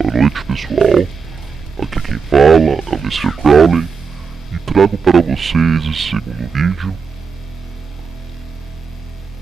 Boa noite pessoal, aqui quem fala é o Mr. Crowley e trago para vocês esse segundo vídeo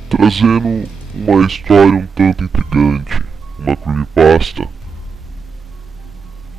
trazendo uma história um tanto intrigante, uma creepypasta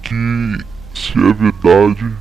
que se é verdade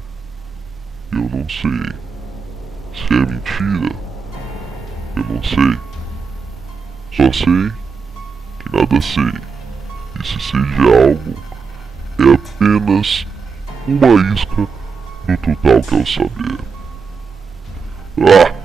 eu não sei, se é mentira eu não sei, só sei que nada sei. E se seja algo é apenas uma isca do total que eu saber.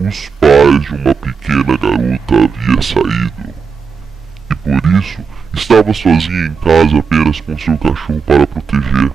Os pais de uma pequena garota havia saído e por isso estava sozinha em casa apenas com seu cachorro para proteger.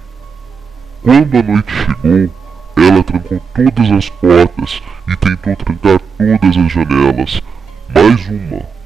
Quando a noite chegou, ela trancou todas as portas e tentou trancar todas as janelas, mais uma,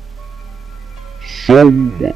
só uma,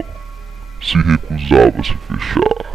se recusava a se fechar.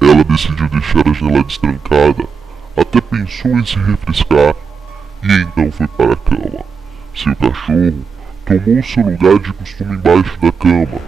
Ela decidiu deixar a janela destrancada, até pensou em se refrescar e então foi para a cama. Seu cachorro tomou seu lugar de costume embaixo da cama.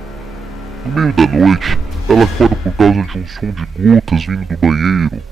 No meio da noite, ela acorda por causa de um som de gotas vindo do banheiro.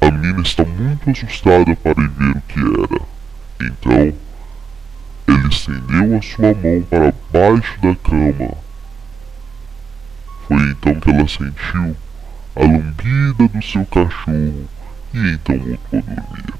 A menina está muito assustada para ir ver o que era. Então, estendeu a sua mão para baixo da cama. Foi então que ela sentiu a lambida do seu cachorro e então voltou a dormir.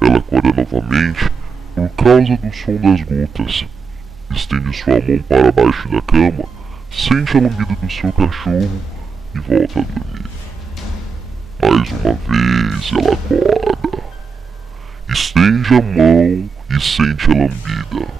Ela acorda novamente por causa do som das gotas. Estende sua mão para baixo da cama sente a lambida do seu cachorro e volta a dormir. Mais uma vez ela acorda. Estende a mão e sente a lambida.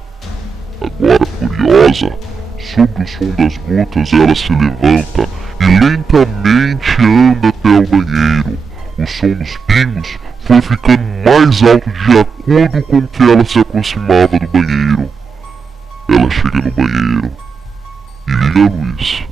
Agora curiosa, sobre o som das gotas ela se levanta e lentamente anda até o banheiro. O som dos pingos foi ficando mais alto de acordo com que ela se aproximava do banheiro. Ela chega no banheiro Vendo isso,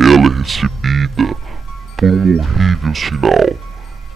ela é recebida por um horrível sinal.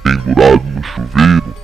Pendurado no chuveiro,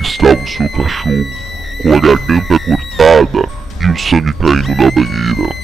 estava o seu cachorro, com a garganta cortada e o sangue caindo na banheira.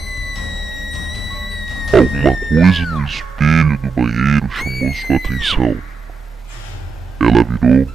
Alguma coisa no espelho do banheiro chamou sua atenção. Ela virou.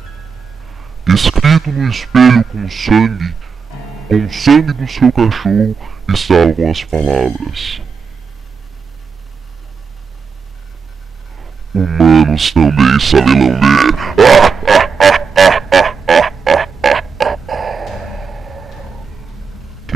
Escrito no espelho com sangue, com sangue do seu cachorro, estavam as palavras. Humanos também sabem lamber.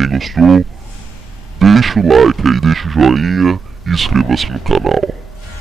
Quem gostou, o like aí, deixa o joinha e inscreva-se no canal.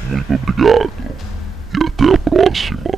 Muito obrigado e até a próxima.